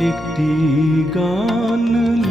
একটি গান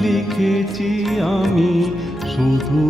লিখেছি আমি, শুধু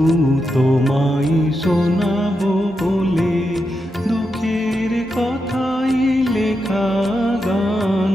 তোমায় শোনাব বলে। দুঃখের কথাই লেখা গান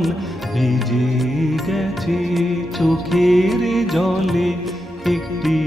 ভিজে গেছে চোখের জলে। একটি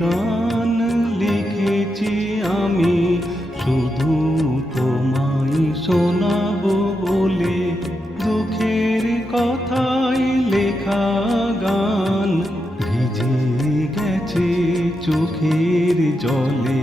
গান লিখেছি আমি, শুধু তোমায় শোনাব বলে। দুঃখের কথাই লেখা গান ভিজে গেছে চোখের জলে।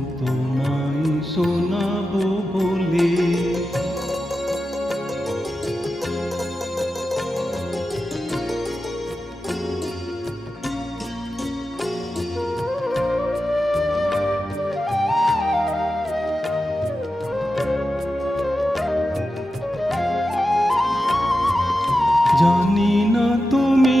জানি না তুমি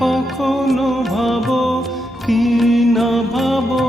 কখনো ভাবো কি না ভাবো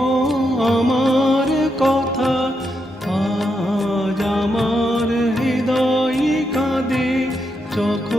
আমার কথা। আজ আমার হৃদয় কাঁদে যখন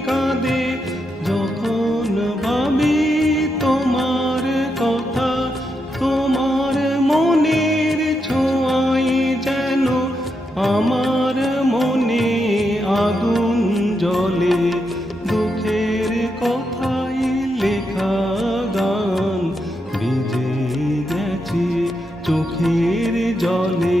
চোখের জলে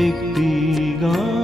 একটি গান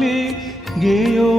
তালে গেও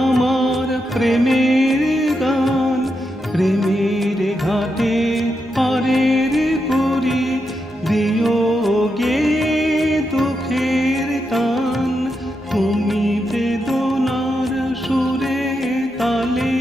আমার প্রেমের গান, প্রেমের ঘাটে পারের করি, দিও গে দুঃখের তান তুমি বেদনার সুরে তালে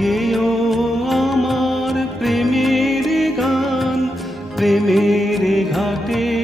গেও আমার প্রেমের গান, প্রেমের ঘাটে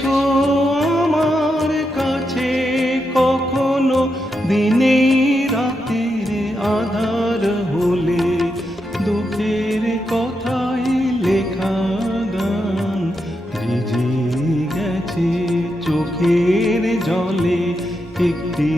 এসো আমার কাছে কখনো দিনে রাতের আধার হলে দুঃখের কথাই লেখা গান ভিজে গেছে চোখের জলে একটি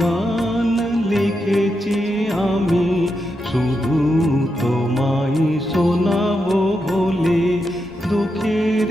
গান লিখেছি আমি। শুধু তোমায় শোনাবো বলে দুঃখের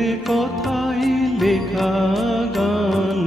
গান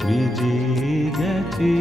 ভিজে গেছে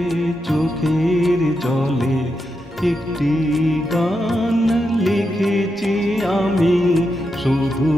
চোখের জলে। একটি গান লিখেছি আমি শুধু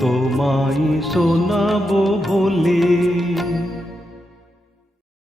তোমায় শোনাবো বলে।